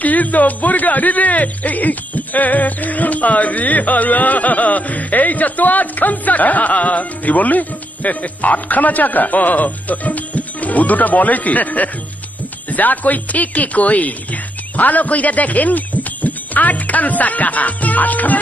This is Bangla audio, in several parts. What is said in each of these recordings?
কি নম্বর গাড়ি রে আরে হালা এইটা তো খামসা হ্যাঁ? কি বললি আটখানা চাকা বুদ্ধুটা বলে কি যা কই ঠিকই কই ভালো কইরা দেখেন আটখান চাকা। আটখানা?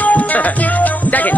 দেখেন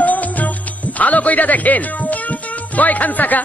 ভালো কইরা দেখেন কয়খান চাকা?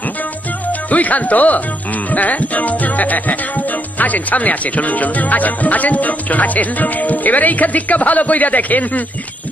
দুই খান তো। হ্যাঁ? আসেন সামনে আসেন। চলুন, চলুন। আসেন আসেন আসেন। এবার এইখান থেকে ভালো কইরা দেখেন।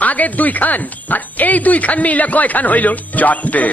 আগের দুই খান আর এই দুই খান মিলা কয় খান হইল? চারটে।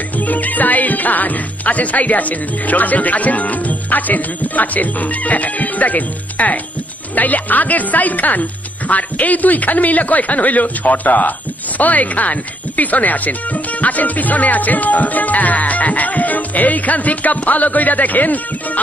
সাইড খান আসেন সাইডে আছেন আসেন। আসেন। আছেন আছেন দেখেন এই, তাইলে আগের সাইড খান আর এই দুই খান মিলা কয় খান হইল? ছটা। ছয় খান। পিছনে আসেন। আসেন পিছনে আসেন। এইখান থেকে ভালো কইরা দেখেন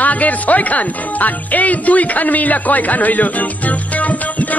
আগের ছয় খান আর এই দুই খান মিলা কয় খান হইল?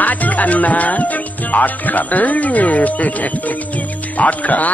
আট খান না? আটখানা হুম। আটখানা